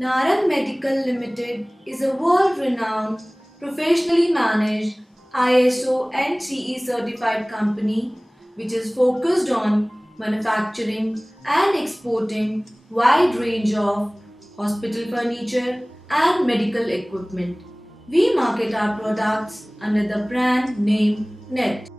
Narang Medical Limited is a world-renowned, professionally managed ISO and CE certified company which is focused on manufacturing and exporting wide range of hospital furniture and medical equipment. We market our products under the brand name NET.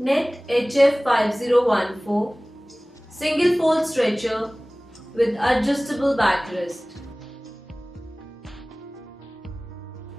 NET HF5014 Single fold stretcher with adjustable backrest.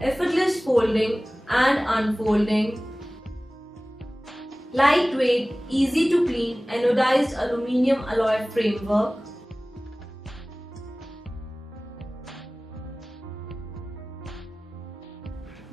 Effortless folding and unfolding. Lightweight, easy to clean anodized aluminium alloy framework.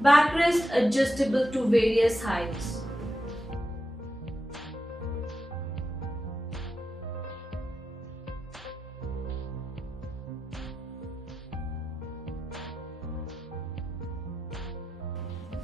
Backrest adjustable to various heights.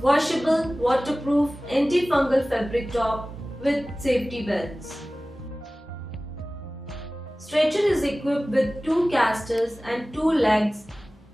Washable, waterproof, antifungal fabric top with safety belts. Stretcher is equipped with two casters and two legs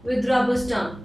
with rubber stump.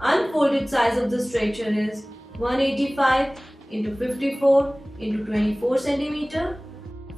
Unfolded size of the stretcher is 185 into 54 into 24 cm.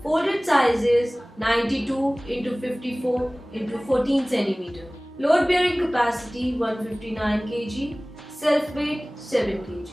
Folded size is 92 into 54 into 14 cm. Load bearing capacity 159 kg self weight 7 kg.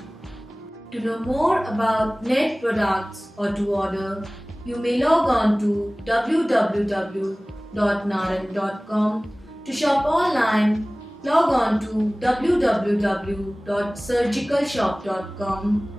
To know more about net products or to order, you may log on to www.narang.com. To shop online, log on to www.surgicalshop.com.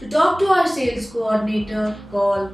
To talk to our sales coordinator, call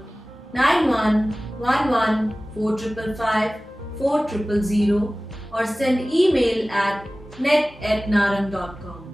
9111 4555 4000 or send email at net at narang.com.